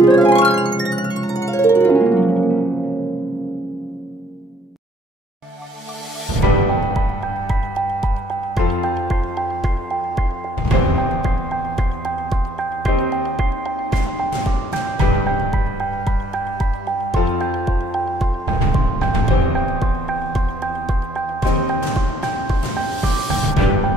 Música